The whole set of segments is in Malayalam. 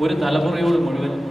ഒരു തലമുറയോട് മുഴുവൻ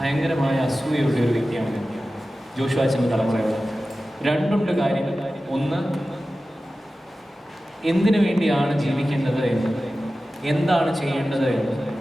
ഭയങ്കരമായ അസൂയുള്ള ഒരു വ്യക്തിയാണ് ജോഷുവാച്ചന്റെ തലമുറയോട്. രണ്ടുണ്ട് കാര്യങ്ങൾ. ഒന്ന് എന്തിനു വേണ്ടിയാണ് ജീവിക്കേണ്ടത് എന്ന് എന്താണ് ചെയ്യേണ്ടത് എന്ന്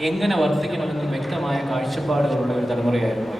എങ്ങനെ വർദ്ധിക്കണമെന്ന് വ്യക്തമായ കാഴ്ചപ്പാടുകളുള്ള ഒരു തലമുറയായിരുന്നു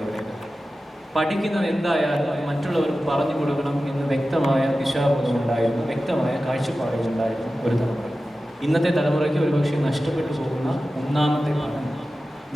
പഠിക്കുന്നത് എന്തായാലും മറ്റുള്ളവർക്ക് പറഞ്ഞു കൊടുക്കണം എന്ന് വ്യക്തമായ ദിശാബോധമുണ്ടായിരുന്നു വ്യക്തമായ കാഴ്ചപ്പാടുകളുണ്ടായിരുന്നു ഒരു തലമുറ. ഇന്നത്തെ തലമുറയ്ക്ക് ഒരുപക്ഷെ നഷ്ടപ്പെട്ടു പോകുന്ന ഒന്നാമത്തെ പാഠം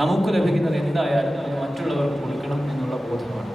നമുക്ക് ലഭിക്കുന്നത് എന്തായാലും അത് മറ്റുള്ളവർക്ക് കൊടുക്കണം എന്നുള്ള ബോധമാണ്.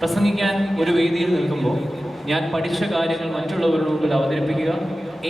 പ്രസംഗിക്കാൻ ഒരു വേദിയിൽ നിൽക്കുമ്പോൾ ഞാൻ പഠിച്ച കാര്യങ്ങൾ മറ്റുള്ളവരുടെ മുമ്പിൽ അവതരിപ്പിക്കുക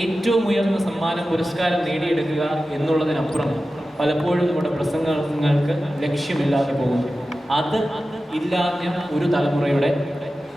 ഏറ്റവും ഉയർന്ന സമ്മാനം പുരസ്കാരം നേടിയെടുക്കുക എന്നുള്ളതിനപ്പുറം പലപ്പോഴും നമ്മുടെ പ്രസംഗങ്ങൾക്ക് ലക്ഷ്യമില്ലാതെ പോകുന്നു. അത് ഇല്ലാത്ത ഒരു തലമുറയുടെ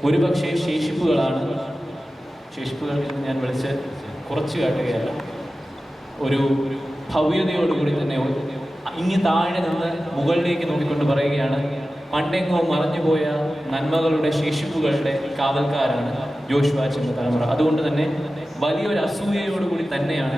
ഒരുപക്ഷെ ശേഷിപ്പുകളാണ്. ശേഷിപ്പുകൾ ഞാൻ വിളിച്ച് കുറച്ച് കാട്ടുകയല്ല. ഒരു ഭവ്യതയോടുകൂടി തന്നെ ഇങ്ങ് താഴെ നിന്ന് മുകളിലേക്ക് നോക്കിക്കൊണ്ട് പറയുകയാണ് പണ്ടെങ്ങോ മറഞ്ഞുപോയ നന്മകളുടെ ശേഷിപ്പുകളുടെ കാവൽക്കാരാണ് ജോഷ് വാച്ചിന്റെ തലമുറ. അതുകൊണ്ട് തന്നെ വലിയൊരു അസൂയയോടുകൂടി തന്നെയാണ്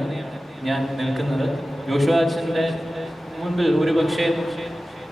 ഞാൻ നിൽക്കുന്നത്. ജോഷ് മുൻപിൽ മുൻപിൽ ഒരുപക്ഷെ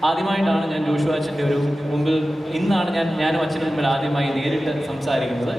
ആദ്യമായിട്ടാണ് ഞാൻ ജോഷു അച്ഛന്റെ ഒരു മുമ്പിൽ ഇന്നാണ് ഞാൻ ഞാനും അച്ഛനും മുമ്പിൽ ആദ്യമായി നേരിട്ട് സംസാരിക്കുന്നത്.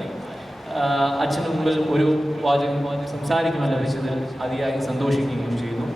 അച്ഛന് മുമ്പിൽ ഒരു വാചകം സംസാരിക്കുവാൻ ലഭിച്ചതിൽ അതിയായി സന്തോഷിക്കുകയും ചെയ്യുന്നു.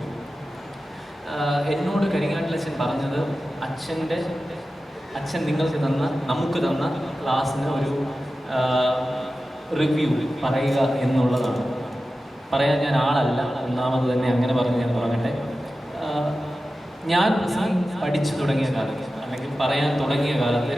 എന്നോട് കരിങ്ങാട്ടിലച്ഛൻ പറഞ്ഞത് അച്ഛന്റെ അച്ഛൻ നിങ്ങൾക്ക് തന്ന നമുക്ക് തന്ന ക്ലാസ്സിന് ഒരു റിവ്യൂ പറയുക എന്നുള്ളതാണ്. പറയാൻ ഞാൻ ആളല്ല ഒന്നാമത് തന്നെ അങ്ങനെ പറഞ്ഞ് ഞാൻ പറഞ്ഞിട്ട്. ഞാൻ പഠിച്ചു തുടങ്ങിയ കാലത്ത് അല്ലെങ്കിൽ പറയാൻ തുടങ്ങിയ കാലത്ത്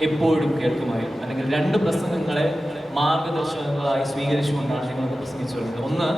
എപ്പോഴും കേൾക്കുമായിരുന്നു. അല്ലെങ്കിൽ രണ്ട് പ്രസംഗങ്ങളെ മാർഗദർശകങ്ങളായി സ്വീകരിച്ചുകൊണ്ടാണ് ഞങ്ങൾ പ്രസംഗിച്ചു ഒന്ന്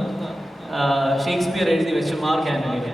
ഷേക്സ്പിയർ എഴുതി വെച്ച മാർക്ക് ആന്റണിയുടെ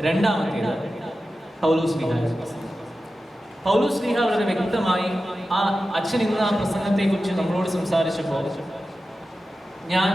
രണ്ടാമത്തേത് പൗലോസ് പൗലോസ് ലീഹ വളരെ വ്യക്തമായി ആ അച്ഛൻ ഇന്ന് ആ പ്രസംഗത്തെക്കുറിച്ച് നമ്മളോട് സംസാരിച്ചപ്പോൾ ഞാൻ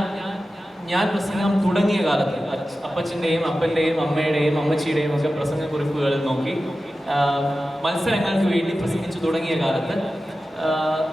ഞാൻ പ്രസംഗം തുടങ്ങിയ കാലത്ത് അപ്പച്ചന്റെയും അപ്പന്റെയും അമ്മയുടെയും അമ്മച്ചിയുടെയും ഒക്കെ പ്രസംഗ നോക്കി മത്സരങ്ങൾക്ക് വേണ്ടി പ്രസംഗിച്ചു തുടങ്ങിയ കാലത്ത്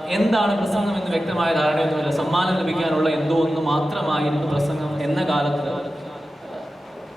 എന്താണ് പ്രസംഗം എന്ന് വ്യക്തമായ ധാരണയൊന്നുമില്ല. സമ്മാനം ലഭിക്കാനുള്ള എന്തോ ഒന്ന് മാത്രമായിരുന്നു പ്രസംഗം എന്ന കാലത്ത്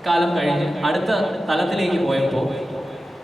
കാലം കഴിഞ്ഞ്. അടുത്ത തലത്തിലേക്ക് പോയപ്പോൾ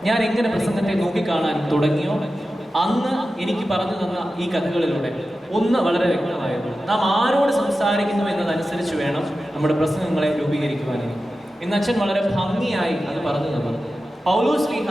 ഞാൻ എങ്ങനെ പ്രസംഗത്തെ നോക്കിക്കാണാൻ തുടങ്ങിയോ? അന്ന് എനിക്ക് പറഞ്ഞു തന്ന ഈ കഥകളിലൂടെ ഒന്ന് വളരെ വ്യക്തമായിരുന്നു. നാം ആരോട് സംസാരിക്കുന്നു എന്നതനുസരിച്ച് വേണം നമ്മുടെ പ്രസംഗങ്ങളെ രൂപീകരിക്കുവാനായി ഇന്ന് അച്ഛൻ വളരെ ഭംഗിയായി അത് പറഞ്ഞു തന്നത് പൗലോസ് ലീഹ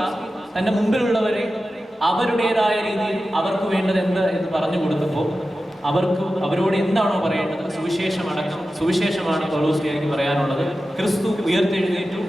തന്റെ മുമ്പിലുള്ളവരെ അവരുടേതായ രീതിയിൽ അവർക്ക് വേണ്ടത് എന്ത് എന്ന് പറഞ്ഞു കൊടുത്തപ്പോൾ അവർക്ക് അവരോട് എന്താണോ പറയേണ്ടത്? സുവിശേഷമടക്കം സുവിശേഷമാണ് പൗലോസ് ലീഹയ്ക്ക് പറയാനുള്ളത്. ക്രിസ്തു ഉയർത്തെഴുന്നേറ്റു.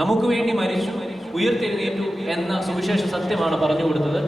നമുക്ക് വേണ്ടി മരിച്ചു. ഉയർത്തെഴുന്നേറ്റു എന്ന സുവിശേഷ സത്യമാണ് പറഞ്ഞു കൊടുത്തത്.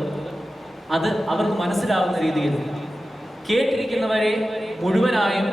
അത് അവർക്ക് മനസ്സിലാവുന്ന രീതിയിൽ കേട്ടിരിക്കുന്നവരെ മുഴുവനായും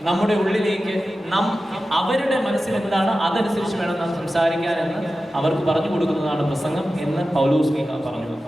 നമ്മുടെ ഉള്ളിലേക്ക് നം അവരുടെ മനസ്സിൽ എന്താണ് അതനുസരിച്ച് വേണം നാം സംസാരിക്കാനെന്ന് അവർക്ക് പറഞ്ഞു കൊടുക്കുന്നതാണ് പ്രസംഗം എന്ന് പൗലൂസ് ലീഹ പറഞ്ഞു.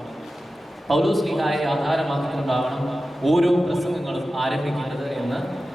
പൗലൂസ് ലീഹായെ ആധാരമാക്കിക്കൊണ്ടാവണം ഓരോ പ്രസംഗങ്ങളും ആരംഭിക്കുന്നത് എന്ന്.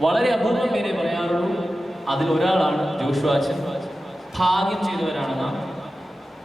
വളരെ അപൂർവം പേരെ പറയാറുള്ളൂ. അതിലൊരാളാണ് ജോഷുവാച്ചൻ ഭാഗ്യം ചെയ്തവരാണ് നാം.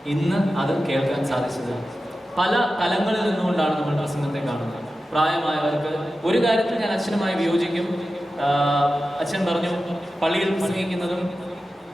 ഇന്ന് അത് കേൾക്കാൻ സാധിച്ചത്. പല തലങ്ങളിൽ നിന്നുകൊണ്ടാണ് നമ്മൾ പ്രസംഗത്തെ കാണുന്നത്. പ്രായമായവർക്ക് ഒരു കാര്യത്തിൽ ഞാൻ അച്ഛനുമായി വിയോജിക്കും. അച്ഛൻ പറഞ്ഞു പള്ളിയിൽ പ്രസംഗിക്കുന്നതും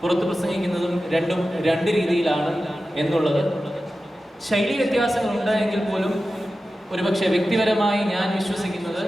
പുറത്ത് പ്രസംഗിക്കുന്നതും രണ്ടും രണ്ട് രീതിയിലാണ് എന്നുള്ളത്. ശൈലി വ്യത്യാസങ്ങൾ എങ്കിൽ പോലും ഒരുപക്ഷെ വ്യക്തിപരമായി ഞാൻ വിശ്വസിക്കുന്നത്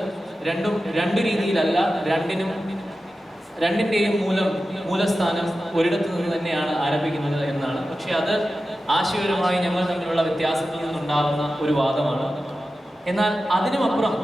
രണ്ടും രണ്ട് രീതിയിലല്ല രണ്ടിനും രണ്ടിന്റെയും മൂലം മൂലസ്ഥാനം ഒരിടത്തു നിന്ന് തന്നെയാണ് ആരംഭിക്കുന്നത് എന്നാണ്. പക്ഷെ അത് ആശയപരമായി ഞങ്ങൾ തമ്മിലുള്ള വ്യത്യാസത്തിൽ നിന്നുണ്ടാകുന്ന ഒരു വാദമാണ്. എന്നാൽ അതിനുമപ്പുറം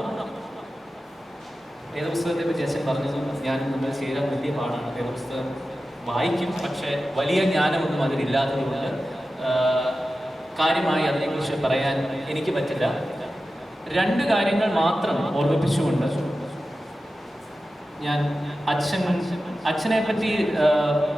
വേദപുസ്തകത്തെ പറ്റി അച്ഛൻ പറഞ്ഞതും ജ്ഞാനം നമ്മൾ ചേരാൻ വലിയ പാടാണ്. വേദപുസ്തകം വായിക്കും പക്ഷേ വലിയ ജ്ഞാനമൊന്നും അതിലില്ലാത്തതുകൊണ്ട് കാര്യമായി അതിനെക്കുറിച്ച് പറയാൻ എനിക്ക് പറ്റില്ല. രണ്ട് കാര്യങ്ങൾ മാത്രം ഓർമ്മിപ്പിച്ചുകൊണ്ട് ഞാൻ അച്ഛൻ അച്ഛനെ പറ്റി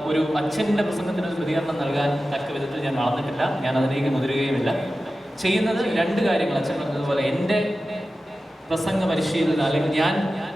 ഒരു അച്ഛന്റെ പ്രസംഗത്തിന് ഒരു പ്രതികരണം നൽകാൻ തക്ക വിധത്തിൽ ഞാൻ വളർന്നിട്ടില്ല ഞാൻ അതിലേക്ക് മുതിരുകയുമില്ല. ചെയ്യുന്നത് രണ്ട് കാര്യങ്ങൾ. അച്ഛൻ പറഞ്ഞതുപോലെ എന്റെ പ്രസംഗ പരിശീലനം അല്ലെങ്കിൽ ഞാൻ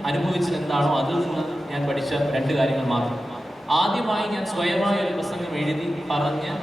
അനുഭവിച്ചത് എന്താണോ അതിൽ നിന്ന് ഞാൻ പഠിച്ച രണ്ട് കാര്യങ്ങൾ മാത്രം. ആദ്യമായി ഞാൻ സ്വയമായ ഒരു പ്രസംഗം എഴുതി പറഞ്ഞ്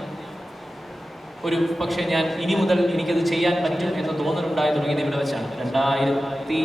ഒരു പക്ഷേ ഞാൻ ഇനി മുതൽ എനിക്കത് ചെയ്യാൻ പറ്റും എന്ന തോന്നലുണ്ടായി തുടങ്ങിയത് ഇവിടെ വെച്ചാണ്. രണ്ടായിരത്തി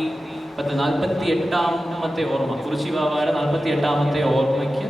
പത്ത് നാൽപ്പത്തി എട്ടാമത്തെ ഓർമ്മ കുറിച്ചി ബാബായുടെ നാൽപ്പത്തി എട്ടാമത്തെ ഓർമ്മയ്ക്ക്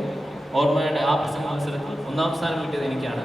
ഓർമ്മയുടെ ആ പ്രസംഗ മത്സരത്തിൽ ഒന്നാം സ്ഥാനം കിട്ടിയത് എനിക്കാണ്.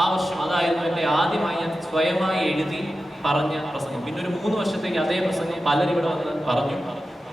ആ വർഷം അതായിരുന്നു എന്റെ ആദ്യമായി ഞാൻ സ്വയമായി എഴുതി പറഞ്ഞ പ്രസംഗം. പിന്നെ ഒരു മൂന്ന് വർഷത്തേക്ക് അതേ പ്രസംഗം പലരും ഇവിടെ വന്ന് പറഞ്ഞു.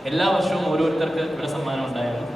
എല്ലാ വർഷവും ഓരോരുത്തർക്ക് ഇവിടെ സമ്മാനം ഉണ്ടായിരുന്നു.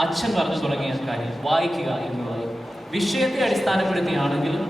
അച്ഛൻ പറഞ്ഞു തുടങ്ങിയ കാര്യം വായിക്കുക എന്നുള്ളത്. വിഷയത്തെ അടിസ്ഥാനപ്പെടുത്തിയാണെങ്കിലും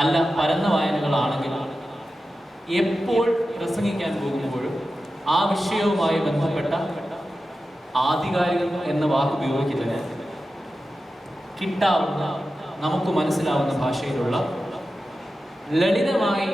അല്ല പരന്ന വായനകളാണെങ്കിലും എപ്പോൾ പ്രസംഗിക്കാൻ പോകുമ്പോഴും ആ വിഷയവുമായി ബന്ധപ്പെട്ട ആധികാരികം എന്ന വാക്ക് ഉപയോഗിക്കുന്നതിന് കിട്ടാവുന്ന നമുക്ക് മനസ്സിലാവുന്ന ഭാഷയിലുള്ള ലളിതമായി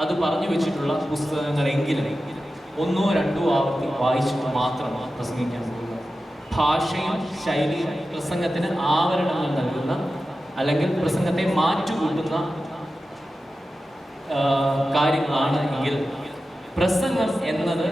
അത് പറഞ്ഞു വെച്ചിട്ടുള്ള പുസ്തകങ്ങളെങ്കിലും ഒന്നോ രണ്ടോ ആവർത്തി വായിച്ചിട്ട് മാത്രം പ്രസംഗിക്കാൻ ഭാഷയും ശൈലിയും പ്രസംഗത്തിന് ആവരണങ്ങൾ നൽകുന്ന അല്ലെങ്കിൽ പ്രസംഗത്തെ മാറ്റുകൂട്ടുന്ന കാര്യങ്ങളാണ് എങ്കിൽ പ്രസംഗം എന്നത്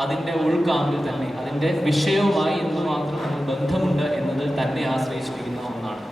അതിന്റെ ഉൾക്കാമ്പിൽ തന്നെ അതിന്റെ വിഷയവുമായി എന്തുമാത്രം ബന്ധമുണ്ട് എന്നത് തന്നെ ആശ്രയിച്ചിരിക്കുന്ന ഒന്നാണ്.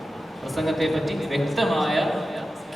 പ്രസംഗത്തെ പറ്റി വ്യക്തമായ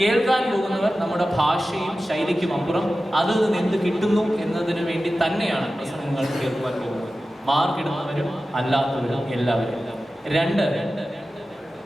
കേൾക്കാൻ പോകുന്നവർ നമ്മുടെ ഭാഷയും ശൈലിക്കും അപ്പുറം അതിൽ നിന്ന് എന്ത് കിട്ടുന്നു എന്നതിനു വേണ്ടി തന്നെയാണ് പ്രസംഗങ്ങൾ കേൾക്കുവാൻ പോകുന്നത്. മാർക്കിടുന്നവരും അല്ലാത്തവരും എല്ലാവരും. രണ്ട്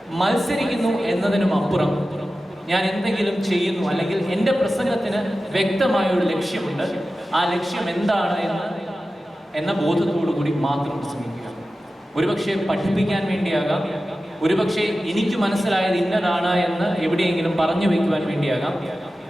മത്സരിക്കുന്നു എന്നതിനും അപ്പുറം ഞാൻ എന്തെങ്കിലും ചെയ്യുന്നു അല്ലെങ്കിൽ എന്റെ പ്രസംഗത്തിന് വ്യക്തമായ ഒരു ലക്ഷ്യമുണ്ട്. ആ ലക്ഷ്യം എന്താണ് എന്ന് ബോധത്തോടു കൂടി മാത്രം പ്രസംഗിക്കുക. ഒരുപക്ഷെ പഠിപ്പിക്കാൻ വേണ്ടിയാകാം ഒരുപക്ഷെ എനിക്ക് മനസ്സിലായത് ഇന്നതാണ് എന്ന് എവിടെയെങ്കിലും പറഞ്ഞു വയ്ക്കുവാൻ വേണ്ടിയാകാം.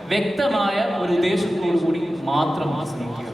വ്യക്തമായ ഒരു ഉദ്ദേശത്തോടു കൂടി മാത്രം പ്രസംഗിക്കുക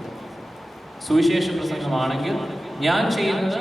സുവിശേഷ പ്രസംഗമാണെങ്കിൽ ഞാൻ ചെയ്യുന്നത്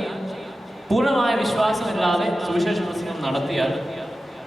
പൂർണമായ വിശ്വാസമില്ലാതെ സുവിശേഷ പ്രസംഗം നടത്തിയാൽ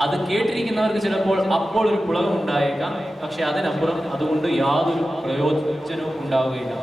അത് കേട്ടിരിക്കുന്നവർക്ക് ചിലപ്പോൾ അപ്പോൾ ഒരു പുളകം ഉണ്ടായേക്കാം. പക്ഷെ അതിനപ്പുറം അതുകൊണ്ട് യാതൊരു പ്രയോജനവും ഉണ്ടാവുകയില്ല.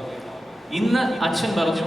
ഇന്ന് അച്ഛൻ പറഞ്ഞു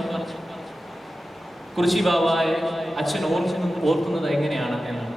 കുറിച്ചി ബാബായെ അച്ഛൻ ഓർക്കുന്നു ഓർക്കുന്നത് എങ്ങനെയാണ് എന്നാണ്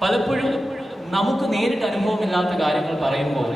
പലപ്പോഴും നമുക്ക് നേരിട്ട് അനുഭവമില്ലാത്ത കാര്യങ്ങൾ പറയുമ്പോൾ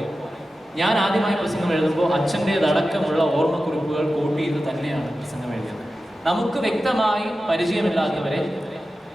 ഞാൻ ആദ്യമായി പ്രസംഗം എഴുതുമ്പോൾ അച്ഛന്റെതടക്കമുള്ള ഓർമ്മക്കുറിപ്പുകൾ കൂട്ടി എന്ന് തന്നെയാണ് പ്രസംഗം എഴുതിയത്. നമുക്ക് വ്യക്തമായി പരിചയമില്ലാത്തവരെ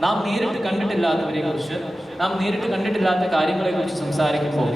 നാം നേരിട്ട് കണ്ടിട്ടില്ലാത്തവരെ കുറിച്ച് നാം നേരിട്ട് കണ്ടിട്ടില്ലാത്ത കാര്യങ്ങളെക്കുറിച്ച് സംസാരിക്കുമ്പോൾ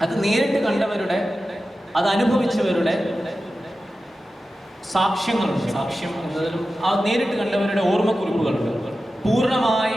അത് നേരിട്ട് കണ്ടവരുടെ അത് അനുഭവിച്ചവരുടെ സാക്ഷ്യങ്ങളുണ്ട്. സാക്ഷ്യം എന്നതിലും നേരിട്ട് കണ്ടവരുടെ ഓർമ്മക്കുറിപ്പുകളുണ്ട്. പൂർണമായി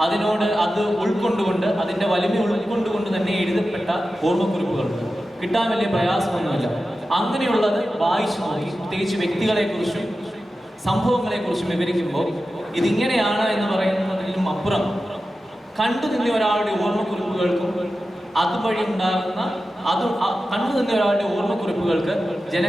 അതിനോട് അത് ഉൾക്കൊണ്ടുകൊണ്ട് അതിന്റെ വലിമ ഉൾക്കൊണ്ടുകൊണ്ട് തന്നെ എഴുതപ്പെട്ട ഓർമ്മക്കുറിപ്പുകളുണ്ട്. കിട്ടാൻ വലിയ പ്രയാസമൊന്നുമില്ല. അങ്ങനെയുള്ളത് വായിച്ചു നോക്കി പ്രത്യേകിച്ച് വ്യക്തികളെ കുറിച്ചും സംഭവങ്ങളെ കുറിച്ചും വിവരിക്കുമ്പോൾ ഇതിങ്ങനെയാണ് എന്ന് പറയുന്നതിലും അപ്പുറം കണ്ടു നിന്ന ഒരാളുടെ ഓർമ്മക്കുറിപ്പുകൾക്കും അതുവഴി ഉണ്ടാകുന്ന അത് കണ്ടു നിന്ന ഒരാളുടെ ഓർമ്മക്കുറിപ്പുകൾക്ക് ജന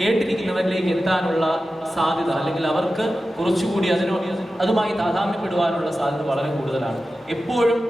കേട്ടിരിക്കുന്നവരിലേക്ക് എത്താനുള്ള സാധ്യത അല്ലെങ്കിൽ അവർക്ക് കുറച്ചുകൂടി അതിനോ അതുമായി താതാമ്യപ്പെടുവാനുള്ള സാധ്യത വളരെ കൂടുതലാണ്. എപ്പോഴും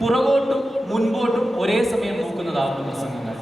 പുറകോട്ടും മുൻപോട്ടും ഒരേ സമയം നോക്കുന്നതാകുന്ന പ്രസംഗങ്ങൾ.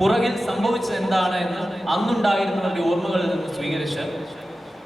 പുറകിൽ സംഭവിച്ചത് എന്താണ് എന്ന് അന്നുണ്ടായിരുന്നവരുടെ ഓർമ്മകളിൽ നിന്ന് സ്വീകരിച്ച്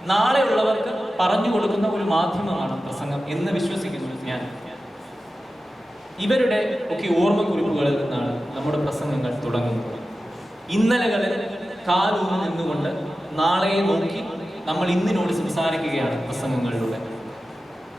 നാളെയുള്ളവർക്ക് പറഞ്ഞു കൊടുക്കുന്ന ഒരു മാധ്യമമാണ് പ്രസംഗം എന്ന് വിശ്വസിക്കുന്നു ഞാൻ. ഇവരുടെ ഒക്കെ ഓർമ്മക്കുറിപ്പുകളിൽ നിന്നാണ് നമ്മുടെ പ്രസംഗങ്ങൾ തുടങ്ങുന്നത്. ഇന്നലകളിൽ കാലൂന്ന് നിന്നുകൊണ്ട് നാളെയെ നോക്കി നമ്മൾ ഇന്നിനോട് സംസാരിക്കുകയാണ് പ്രസംഗങ്ങളിലൂടെ.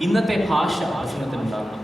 ഇന്നത്തെ ഭാഷ പ്രസംഗത്തിനുണ്ടാകണം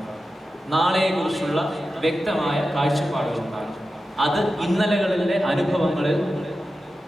നാളെയെക്കുറിച്ചുള്ള വ്യക്തമായ കാഴ്ചപ്പാടുകൾ ഉണ്ടാകണം അത് ഇന്നലകളിലെ അനുഭവങ്ങളിൽ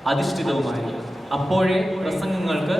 അധിഷ്ഠിതവുമായിരിക്കും അപ്പോഴേ പ്രസംഗങ്ങൾക്ക്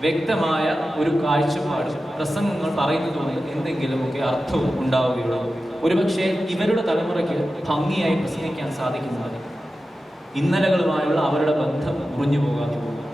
വ്യക്തമായ ഒരു കാഴ്ചപ്പാട് പ്രസംഗങ്ങൾ പറയുന്നതുകൊണ്ട് എന്തെങ്കിലുമൊക്കെ അർത്ഥവും ഉണ്ടാവുകയുള്ളൂ. ഒരുപക്ഷെ ഇവരുടെ തലമുറയ്ക്ക് ഭംഗിയായി പ്രസംഗിക്കാൻ സാധിക്കുന്നവർ ഇന്നലകളുമായുള്ള അവരുടെ ബന്ധം മുറിഞ്ഞു പോകാതെ പോകുന്നു.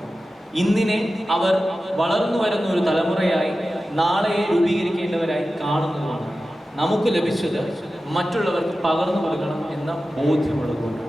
ഇന്നിനെ അവർ വളർന്നു വരുന്ന ഒരു തലമുറയായി നാളെയെ രൂപീകരിക്കേണ്ടവരായി കാണുന്നതാണ് നമുക്ക് ലഭിച്ചത് മറ്റുള്ളവർക്ക് പകർന്നു കൊടുക്കണം എന്ന ബോധ്യമുള്ളതുകൊണ്ട്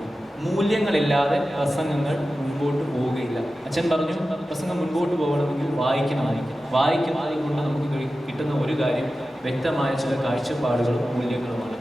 മൂല്യങ്ങളില്ലാതെ പ്രസംഗങ്ങൾ മുൻപോട്ട് പോവുകയില്ല. അച്ഛൻ പറഞ്ഞു പ്രസംഗം മുൻപോട്ട് പോകണമെങ്കിൽ വായിക്കണമായിരിക്കും വായിക്കുന്നത് കൊണ്ട് നമുക്ക് കിട്ടുന്ന ഒരു കാര്യം വ്യക്തമായ ചില കാഴ്ചപ്പാടുകളും മൂല്യങ്ങളുമാണ്.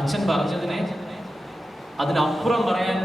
അച്ഛൻ പറഞ്ഞതിനെ അതിനപ്പുറം പറയാൻ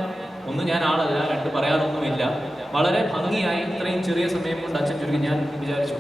ഒന്ന് ഞാൻ ആളല്ല രണ്ട് പറയാനൊന്നുമില്ല വളരെ ഭംഗിയായി ഇത്രയും ചെറിയ സമയം കൊണ്ട് അച്ഛൻ ചുരുക്കി ഞാൻ വിചാരിച്ചു.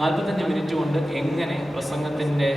നാൽപ്പത്തഞ്ച് മിനിറ്റ് കൊണ്ട് എങ്ങനെ പ്രസംഗത്തിന്റെ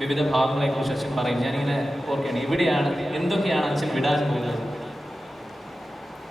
വിവിധ ഭാഗങ്ങളെക്കുറിച്ച് അച്ഛൻ പറയും? ഞാനിങ്ങനെ ഓർക്കുകയാണ്. ഇവിടെയാണ് എന്തൊക്കെയാണ് അച്ഛൻ വിടാൻ പോയത്?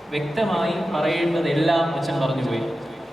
വ്യക്തമായി പറയേണ്ടതെല്ലാം അച്ഛൻ പറഞ്ഞു പോയി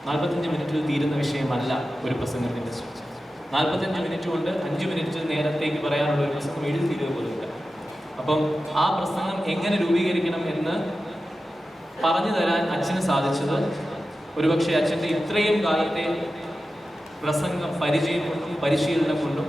നാൽപ്പത്തഞ്ച് മിനിറ്റിൽ തീരുന്ന വിഷയമല്ല ഒരു പ്രസംഗത്തിന്റെ നാൽപ്പത്തഞ്ച് മിനിറ്റ് കൊണ്ട് അഞ്ച് മിനിറ്റ് നേരത്തേക്ക് പറയാനുള്ള ഒരു പ്രസംഗം എഴുതി തീരുക പോലുമില്ല. അപ്പം ആ പ്രസംഗം എങ്ങനെ രൂപീകരിക്കണം എന്ന് പറഞ്ഞു തരാൻ അച്ഛന് സാധിച്ചത് ഒരുപക്ഷെ അച്ഛന്റെ ഇത്രയും കാലത്തെ പ്രസംഗം പരിചയം കൊണ്ടും പരിശീലനം കൊണ്ടും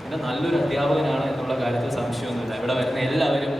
പിന്നെ നല്ലൊരു അധ്യാപകനാണ് എന്നുള്ള കാര്യത്തിൽ സംശയമൊന്നുമില്ല. ഇവിടെ വരുന്ന എല്ലാവരും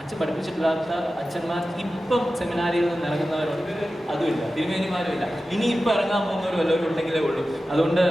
അച്ഛൻ പഠിപ്പിച്ചിട്ടില്ലാത്ത അച്ഛന്മാർ ഇപ്പം സെമിനാരിയിൽ നിന്ന് ഇറങ്ങുന്നവരുണ്ട്. അതുമില്ല. തിരുമേനിമാരും ഇല്ല ഇനി ഇപ്പം ഇറങ്ങാൻ പോകുന്നവർ വല്ലവരും ഉണ്ടെങ്കിലേ ഉള്ളൂ. അതുകൊണ്ട്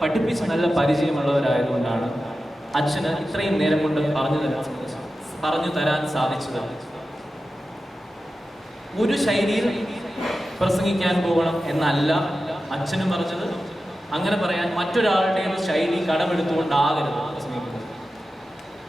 പഠിപ്പിച്ച് നല്ല പരിചയമുള്ളവരായതുകൊണ്ടാണ് അച്ഛന് ഇത്രയും നേരം കൊണ്ട് പറഞ്ഞു തരാൻ പറഞ്ഞു തരാൻ സാധിച്ചത് ഒരു ശൈലിയിൽ പ്രസംഗിക്കാൻ പോകണം എന്നല്ല അച്ഛനും പറഞ്ഞത്. അങ്ങനെ പറയാൻ മറ്റൊരാളുടെ ഒരു ശൈലി കടമെടുത്തുകൊണ്ടാകരുത് പ്രസംഗിക്കുക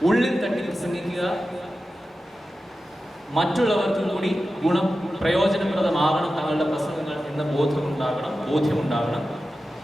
ഉള്ളിൽ തട്ടി പ്രസംഗിക്കുക. മറ്റുള്ളവർക്ക് കൂടി ഗുണം പ്രയോജനപ്രദമാകണം തങ്ങളുടെ പ്രസംഗങ്ങൾ എന്ന ബോധമുണ്ടാകണം ബോധ്യമുണ്ടാകണം.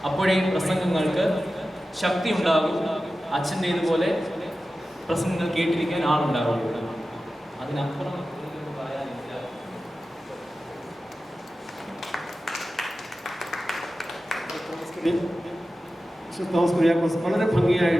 അപ്പോഴേ പ്രസംഗങ്ങൾക്ക് ശക്തി ഉണ്ടാകും അച്ഛന്റെ ഇതുപോലെ പ്രസംഗങ്ങൾ കേട്ടിരിക്കാൻ ആളുണ്ടാവുകയുള്ളൂ അതിനപ്പുറം വളരെ ഭംഗിയായി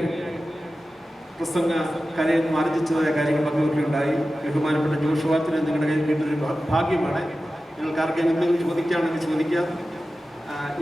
പ്രസംഗ കലയിൽ നിന്ന് ആർജിച്ചതായ കാര്യങ്ങൾ പങ്കുവെക്കുകയുണ്ടായി ബഹുമാനപ്പെട്ട ജോഷുവാത്തിന് നിങ്ങളുടെ കയ്യിൽ കിട്ടുന്നൊരു ഭാ- ഭാഗ്യമാണ്. നിങ്ങൾക്ക് ആർക്കെങ്കിലും എന്തെങ്കിലും ചോദിക്കുകയാണെങ്കിൽ ചോദിക്കാം.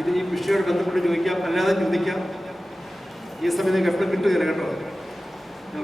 ഇത് ഈ വിഷയോട് ബന്ധപ്പെട്ട് ചോദിക്കാം അല്ലാതെ ചോദിക്കാം. ഈ സമയത്ത് നിങ്ങൾക്ക് എപ്പോഴും കിട്ടുകയില്ല കേട്ടോ.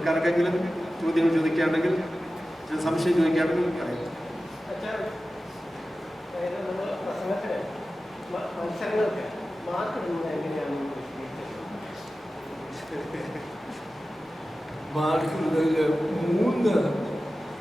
ആർക്കെങ്കിലും ചോദ്യങ്ങൾ ചോദിക്കുകയാണെങ്കിൽ ചില സംശയം ചോദിക്കുകയാണെങ്കിൽ പറയാം മത്സരങ്ങൾക്ക് മാർക്ക് ഇടുന്നത് എങ്ങനെയാണ് മാർക്കുന്നതിൽ മൂന്ന്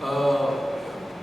ആ,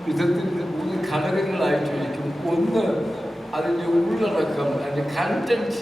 വിധത്തിൽ മൂന്ന് ഘടകങ്ങളായിട്ടിരിക്കും ഒന്ന് അതിന്റെ ഉള്ളടക്കം അതിന്റെ കണ്ടന്റ്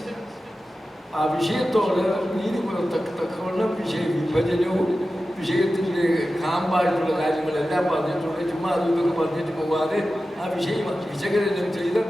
ആ വിഷയത്തോട് നീതി പുലർത്തക്കവണ്ണം തക്കവണ്ണം വിഷയ വിഭജനവും വിഷയത്തിന്റെ കാമ്പായിട്ടുള്ള കാര്യങ്ങളെല്ലാം പറഞ്ഞിട്ടുണ്ട്. ചുമ്മാ അതും ഇതൊക്കെ പറഞ്ഞിട്ട് പോകാതെ ആ വിഷയം വിശകലനം ചെയ്ത്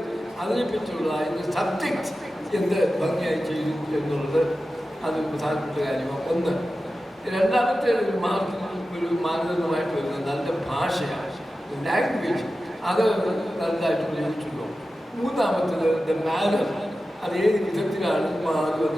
അതിനെപ്പറ്റിയുള്ള അതിന്റെ സബ്ജക്റ്റ് എന്ത് ഭംഗിയായി ചെയ്തു എന്നുള്ളത് അത് പ്രധാനപ്പെട്ട കാര്യമാണ്. ഒന്ന് രണ്ടാമത്തെ ഒരു മാർക്ക് ഒരു മാനദണ്ഡമായിട്ട് വരുന്നത് നല്ല ഭാഷയാണ് ലാംഗ്വേജ് അത് നല്ലതായിട്ട് ഉപയോഗിച്ചിട്ടുണ്ടോ? മൂന്നാമത്തത് ദ മാനർ അത് ഏത് വിധത്തിലാണ്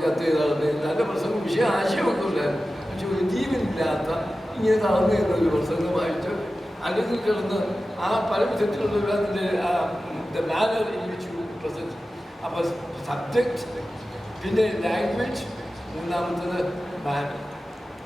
കത്തേതാണ് നല്ല പ്രസംഗം വിഷയം ആശയമൊന്നുമില്ലായിരുന്നു പക്ഷെ ഒരു ജീവനില്ലാത്ത ഇങ്ങനെ ഒരു പ്രസംഗം പ്രസംഗമായിട്ട് അല്ലെങ്കിൽ കിടന്ന് ആ പല വിധത്തിലുള്ള അപ്പൊ സബ്ജക്റ്റ് പിന്നെ ലാംഗ്വേജ് മൂന്നാമത്തത് മാനർ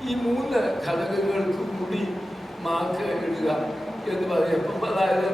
ഈ മൂന്ന് ഘടകങ്ങൾക്ക് കൂടി മാർക്ക് ഇടുക എന്ന് പറയുമ്പോൾ അതായത്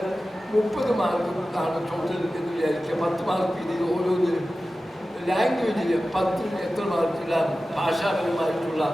മുപ്പത് മാർക്ക് ആണ് ടോട്ടൽ എന്ന് വിചാരിക്കുക. പത്ത് മാർക്ക് ഇതിൽ ഓരോന്നിനും ലാംഗ്വേജിൽ പത്തിന് എത്ര മാർക്കിടാം ഭാഷാപരമായിട്ടുള്ള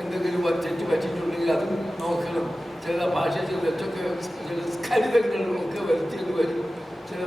എന്തെങ്കിലും തെറ്റ് പറ്റിയിട്ടുണ്ടെങ്കിൽ അതും നോക്കണം. ചില ഭാഷ ചില തെറ്റൊക്കെ ചില സ്ഖലിതങ്ങളും ഒക്കെ വരുത്തിയെന്ന് വരും. ചില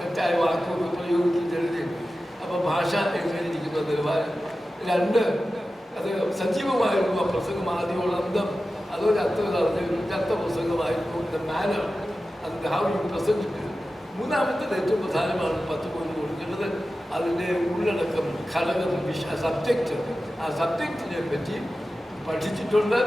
തെറ്റായ വാക്കുകൾ പ്രയോഗിക്കുന്നത് അപ്പോൾ ഭാഷ എങ്ങനെ നിലവാരം രണ്ട് അത് സജീവമായിരുന്നു. ആ പ്രസംഗം ആദ്യമുള്ള അന്തം അതൊരു അർത്ഥം ചത്ത പ്രസംഗമായിരുന്നു. ദ മാനർ അതിന്റെ ഹൗ യു പ്രസന്റ് മൂന്നാമത്തത് ഏറ്റവും പ്രധാനമാണ് പത്ത് പോയിന്റ് കൊടുക്കേണ്ടത്. അതിന്റെ ഉള്ളടക്കം ഘടകം വിഷ സബ്ജക്റ്റ് ആ സബ്ജക്റ്റിനെ പറ്റി പഠിച്ചിട്ടുണ്ട്.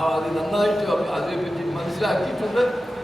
അത് നന്നായിട്ട് അതിനെപ്പറ്റി മനസ്സിലാക്കിയിട്ടുണ്ട്.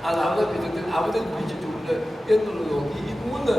അത് അവരുടെ വിധത്തിൽ അവതരിപ്പിച്ചിട്ടുണ്ട് എന്നുള്ളത് നോക്കി. ഈ മൂന്ന്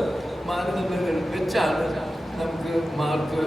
മാനദണ്ഡങ്ങൾ വെച്ചാണ് നമുക്ക് മാർക്ക്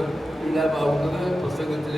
ഇടാമാവുന്നത് പുസ്തകത്തിൽ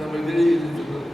നമ്മൾ വിലയിരുത്തുന്നത്.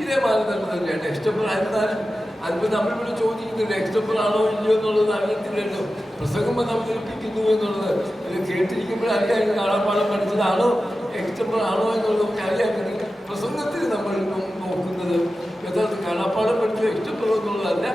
ഇതേ മാനദണ്ഡം തന്നെയാണ്. എക്സ്റ്റംബർ ആയിരുന്നാലും അതിപ്പോൾ നമ്മളിവിടെ ചോദിക്കുന്നില്ല എക്സ്റ്റംബർ ആണോ ഇല്ലയോ എന്നുള്ളത് അറിയത്തില്ലല്ലോ. പ്രസംഗം അവതരിപ്പിക്കുന്നു എന്നുള്ളത്. ഇത് കേട്ടിരിക്കുമ്പോൾ അറിയാം കാണാപ്പാടം പഠിച്ചതാണോ രക്ഷപ്പെടാണോ എന്നുള്ളത് നമുക്ക് അറിയാമെങ്കിൽ പ്രസംഗത്തിൽ നമ്മൾ നോക്കുന്നത് യഥാർത്ഥ കാണാപ്പാടം പഠിച്ചു രക്ഷപ്പെടും എന്നുള്ളതല്ല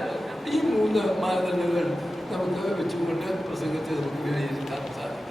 ഈ മൂന്ന് മാനദണ്ഡങ്ങൾ നമുക്ക് വെച്ചുകൊണ്ട് പ്രസംഗത്തെ നമുക്ക് വിലയിരുത്താൻ സാധിക്കും.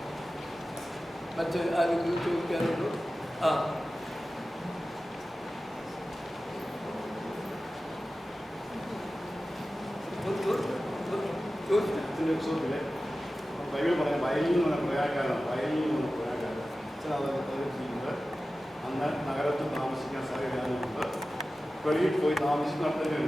മറ്റ് ആരെങ്കിലും ചോദിക്കാറുണ്ടോ ആ. പുസ്തകത്തിലെ ബൈബിൾ പറഞ്ഞ വയലിൽ നിന്ന് പ്രയാക്കാരാണ് വയലിൽ നിന്ന് പ്രയാക്കാരൻ അച്ഛൻ അത് ചെയ്യുന്നത് അന്ന് നഗരത്തിൽ താമസിക്കാൻ മുമ്പ് വെളിയിൽ പോയി താമസിക്കുന്നിടത്തേക്ക്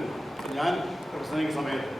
ഞാൻ പ്രസംഗിക്കുന്ന സമയത്ത്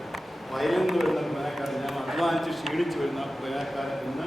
വയലിൽ നിന്ന് വരുന്ന പ്രയാക്കാരൻ ഞാൻ അധ്വാനിച്ച് ക്ഷീണിച്ച് വരുന്ന പ്രയാക്കാരൻ എന്ന്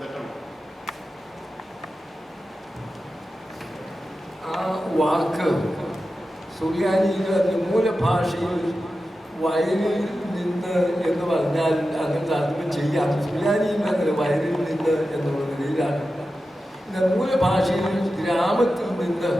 തെറ്റുണ്ട്. ആ വാക്ക് സുറിയാനിയിൽ അതിന്റെ മൂലഭാഷയിൽ വയലിൽ നിന്ന് എന്ന് പറഞ്ഞാൽ അങ്ങനെ താല്പര്യം ചെയ്യാം സുറിയാനിയിൽ അങ്ങനെ വയലിൽ നിന്ന് എന്നുള്ള നിലയിലാണ്. പിന്നെ മൂലഭാഷയിൽ ഗ്രാമത്തിൽ നിന്ന്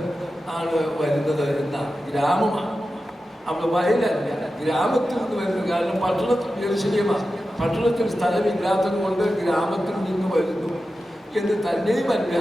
ആണ് വരുന്നത് എന്നാണ് ഗ്രാമമാണ്. അവിടെ വയലല്ല. ഗ്രാമത്തിൽ നിന്ന് വരുന്നത് കാരണം പട്ടണത്തിൽ ജെറുസലേമാണ് പട്ടണത്തിൽ സ്ഥലമില്ലാത്തത് കൊണ്ട് ഗ്രാമത്തിൽ നിന്ന് വരുന്നു എന്ന് തന്നെയുമല്ല.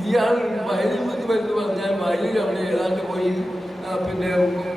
ഇയാൾ വയലിൽ നിന്ന് വരുന്നു പറഞ്ഞാൽ വയലിൽ അവിടെ ഏതാണ്ട് പോയി പിന്നെ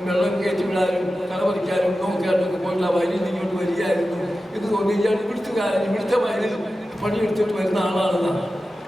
വെള്ളം കയറ്റി വിടാനും കള പറിക്കാനും നോക്കാനൊക്കെ പോയിട്ടുള്ള വയലിൽ ഇങ്ങോട്ട് വരികയായിരുന്നു. എന്ന് തോന്നി ഇയാൾ ഇവിടുത്തുകാരൻ ഇവിടുത്തെ വയലിൽ പണിയെടുത്തിട്ട് വരുന്ന ആളാണെന്നാണ്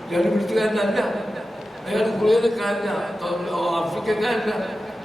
ഇയാൾ ഇവിടുത്തുകാരനല്ല അയാൾ കുറേക്കാരന ആഫ്രിക്കക്കാരന.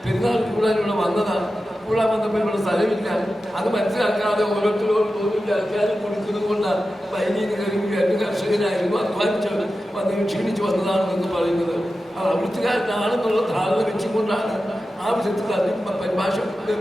പെരുന്നാൾ കൂടാൻ ഇവിടെ വന്നതാണ്. കൂടാൻ വന്നപ്പോൾ ഇവിടെ സ്ഥലമില്ല. അത് മനസ്സിലാക്കാതെ ഓരോരുത്തരും ഓരോരുത്തർ ആൾക്കാരും കൊടുക്കുന്നത് കൊണ്ടാണ് വൈകിട്ട് കയറി രണ്ട് കർഷകനായിരുന്നു അധ്വാനിച്ചാണ് വന്ന് ക്ഷീണിച്ച് വന്നതാണെന്ന് പറയുന്നത്. ആ അവിടുത്തുകാരനാണെന്നുള്ള ധാരണ വെച്ചുകൊണ്ടാണ് ആ വിധത്തിൽ അതിന് പരിഭാഷ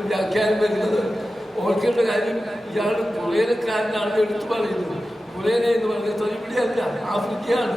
വ്യാഖ്യാനം വരുന്നത് ഓർക്കേണ്ട കാര്യം ഇയാൾ കുറേക്കാരനാണ് എടുത്തു പറയുന്നത് കുറേനെ എന്ന് പറഞ്ഞത് ഇവിടെയല്ല ആഫ്രിക്കയാണ്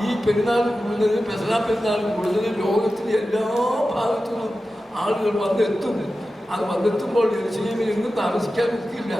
ഈ പെരുന്നാൾ കൂടുന്നത് പെസറ പെരുന്നാൾ കൂടുന്നത് ലോകത്തിലെ എല്ലാ ഭാഗത്തു നിന്നും ആളുകൾ വന്നെത്തും അത് വന്നെത്തുമ്പോൾ എരുസലേമിൽ എങ്ങും താമസിക്കാൻ ഒക്കില്ല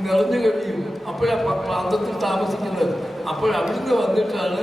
നിറഞ്ഞു കഴിയും അപ്പോഴാ പ- പ്രാന്തത്തിൽ താമസിക്കുന്നത് അപ്പോഴവിടുന്ന് വന്നിട്ടാണ്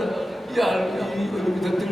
ഇയാൾ ഈ ഒരു വിധത്തിൽ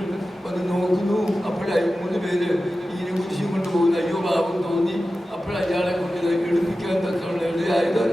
വന്ന് നോക്കുന്നു അപ്പോഴായി മൂന്ന് പേര് ഈ കുരിശും കൊണ്ട് പോകുന്ന അയ്യോ പാപം തോന്നി അപ്പോഴയാളെ കൊണ്ട് എടുപ്പിക്കാൻ തക്കവണ്ണം ഇടയായത്.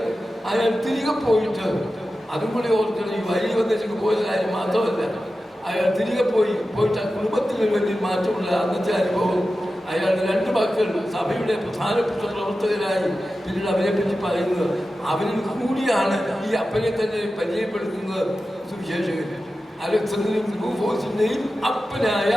അയാൾ തിരികെ പോയിട്ട് അതും കൂടി ഓർക്കണം ഈ വഴി വന്നിട്ട് പോയ കാര്യം മാത്രമല്ല അയാൾ തിരികെ പോയി പോയിട്ട് ആ കുടുംബത്തിന് വേണ്ടി മാറ്റമുള്ള അന്നത്തെ അനുഭവം. അയാളുടെ രണ്ട് മക്കൾ സഭയുടെ പ്രധാനപ്പെട്ട പ്രവർത്തകരായി പിന്നീട് അവരെ പറ്റി പറയുന്നത്. അവരിൽ കൂടിയാണ് ഈ അപ്പനെ തന്നെ പരിചയപ്പെടുത്തുന്നത് സുവിശേഷകൻ. ലൂഫോസിന്റെയും അപ്പനായ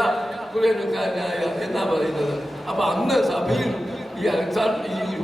കുറേക്കാരനായ എന്നാ പറയുന്നത് അപ്പൊ അന്ന് സഭയിൽ ഈ അലക്സാണ്ടർ ഈ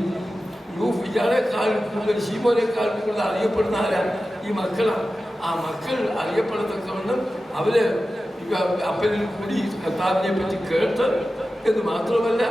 ലൂഫ് ഇയാളെക്കാൾ കൂടുതൽ ഷീമോനേക്കാൾ കൂടുതൽ അറിയപ്പെടുന്ന ആരാണ് ഈ മക്കളാണ് ആ മക്കൾ അറിയപ്പെടത്തക്കവണ്ണം അവർ അപ്പനിൽ കൂടി കർത്താവിനെ പറ്റി കേട്ട് എന്ന് മാത്രമല്ല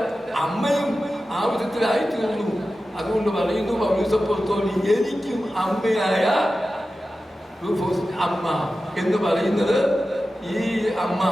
അമ്മയും ആ വിധത്തിലായി തീർന്നു അതുകൊണ്ട് പറയുന്നു പൗരസപ്പുറത്തോട് എനിക്കും അമ്മയായ അമ്മ എന്ന് പറയുന്നത് ഈ അമ്മ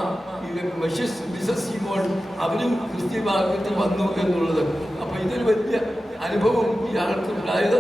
മിസസ് മിസസ് സിമോൺ അവരും ക്രിസ്ത്യ ഭാഗത്തിൽ വന്നു എന്നുള്ളത്. അപ്പൊ ഇതൊരു വലിയ അനുഭവം ഇയാൾക്ക് ഉണ്ടായത്.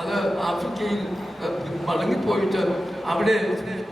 അത് ആഫ്രിക്കയിൽ മടങ്ങിപ്പോയിട്ട് അവിടെ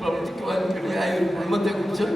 പ്രവർത്തിക്കുവാൻ ഇടയായ ഒരു കുടുംബത്തെക്കുറിച്ച്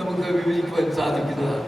നമുക്ക് വിവരിക്കുവാൻ സാധിക്കുന്നതാണ്.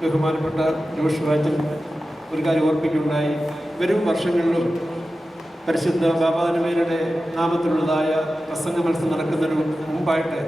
ബഹുമാനപ്പെട്ട ജോഷുവാച്ചൻ ഒരു കാര്യം ഓർപ്പിക്കുകയുണ്ടായി. വരും വർഷങ്ങളിലും പരിശുദ്ധ ബാബാനുമേരുടെ നാമത്തിലുള്ളതായ പ്രസംഗ മത്സരം നടക്കുന്നതിന് മുമ്പായിട്ട്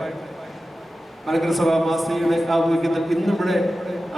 മലങ്കര സഭാ മാസികയുടെ ആഭിമുഖ്യത്തിൽ ഇന്നിവിടെ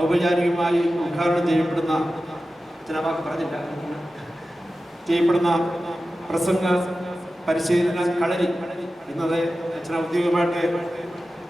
ഔപചാരികമായി ഉദ്ഘാടനം ചെയ്യപ്പെടുന്ന ജനവാക്ക് പറഞ്ഞില്ല. ചെയ്യപ്പെടുന്ന പ്രസംഗ പരിശീലന കളരി ഇന്നത് അച്ഛന ഔദ്യോഗികമായിട്ട്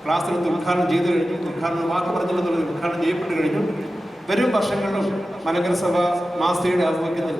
ക്ലാസ്സിലെടുത്ത് ഉദ്ഘാടനം ചെയ്തു കഴിഞ്ഞു. ഉദ്ഘാടനം വാക്ക് പറഞ്ഞില്ലെന്നുള്ളത് ഉദ്ഘാടനം ചെയ്യപ്പെട്ട് കഴിഞ്ഞു. വരും വർഷങ്ങളിലും മലകരസഭ സഭ മാസികയുടെ ആഭിമുഖ്യത്തിൽ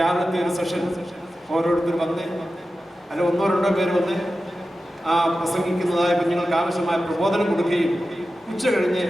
രാവിലത്തെ ഒരു സെഷൻ ഓരോരുത്തർ വന്ന് അല്ല ഒന്നോ രണ്ടോ പേര് വന്ന് പ്രസംഗിക്കുന്നതായ കുഞ്ഞുങ്ങൾക്ക് ആവശ്യമായ പ്രബോധനം കൊടുക്കുകയും ഉച്ച കഴിഞ്ഞ്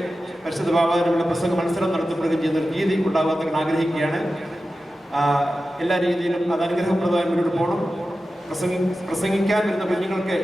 പരിശുദ്ധ ബാബാനുള്ള പ്രസംഗ മത്സരം നടത്തപ്പെടുകയും ചെയ്യുന്ന ഒരു രീതി ഉണ്ടാകാൻ ആഗ്രഹിക്കുകയാണ്. എല്ലാ രീതിയിലും അത് അനുഗ്രഹപ്രദമായി മുന്നോട്ട് പോകണം. പ്രസംഗി പ്രസംഗിക്കാൻ വരുന്ന കുഞ്ഞുങ്ങൾക്ക്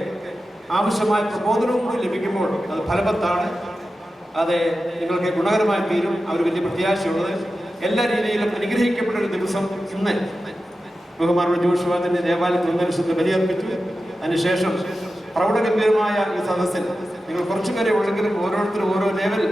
ആവശ്യമായ പ്രബോധനവും കൂടി ലഭിക്കുമ്പോൾ അത് ഫലവത്താണ് അത് നിങ്ങൾക്ക് ഗുണകരമായി തീരും. അവർ വലിയ പ്രത്യാശയുള്ളത്. എല്ലാ രീതിയിലും അനുഗ്രഹിക്കപ്പെട്ട ഒരു ദിവസം ഇന്ന് ബഹുമാരുടെ ജോഷുവാദിന്റെ ദേവാലയത്തിൽ ഒന്നര ശുദ്ധ ബലിയർപ്പിച്ചു. അതിനുശേഷം പ്രൗഢഗംഭീരമായ ഈ സദസ്സിൽ നിങ്ങൾ കുറച്ചു പേരെ ഉള്ളെങ്കിലും ഓരോരുത്തരും ഓരോ ലെവൽ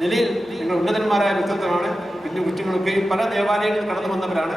നിലയിൽ നിങ്ങൾ ഉന്നതന്മാരായ വ്യക്തിത്വമാണ് പിന്നെ കുറ്റങ്ങളൊക്കെയും പല ദേവാലയങ്ങളിൽ കടന്നു വന്നവരാണ്.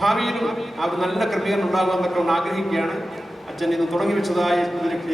ഭാവിയിലും ആ നല്ല ക്രമീകരണം ഉണ്ടാകുമെന്നൊക്കെ ഒന്ന് ആഗ്രഹിക്കുകയാണ്. അച്ഛൻ ഇന്ന് തുടങ്ങി വെച്ചതായ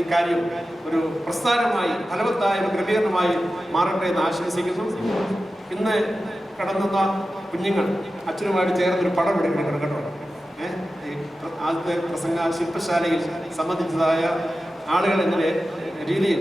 ഈ കാര്യം ഒരു പ്രസ്ഥാനമായി ഫലവത്തായ ഒരു ക്രമീകരണമായി മാറട്ടെ എന്ന് ആശംസിക്കുന്നു. ഇന്ന് കടന്നുന്ന കുഞ്ഞുങ്ങൾ അച്ഛനുമായിട്ട് ചേർന്നൊരു പടം എടുക്കണം കേട്ടോ. ആദ്യത്തെ പ്രസംഗ ശില്പശാലയിൽ സംബന്ധിച്ചതായ ആളുകൾ എന്ന രീതിയിൽ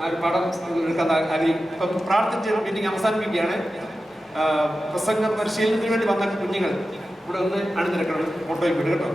ആ ഒരു പാഠം എടുക്കാൻ കാര്യം ഇപ്പം പ്രാർത്ഥിച്ച് മീറ്റിംഗ് അവസാനിപ്പിക്കുകയാണ്. പ്രസംഗ പരിശീലനത്തിന് വേണ്ടി വന്ന കുഞ്ഞുങ്ങൾ ഇവിടെ ഒന്ന് അണിനിരക്കണം ഫോട്ടോയും വിടുക കേട്ടോ.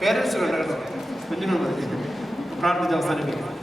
പേരൻസ് വേണ്ട കേട്ടോ. കുഞ്ഞുങ്ങൾ പ്രാർത്ഥിച്ച് അവസാനിപ്പിക്കണം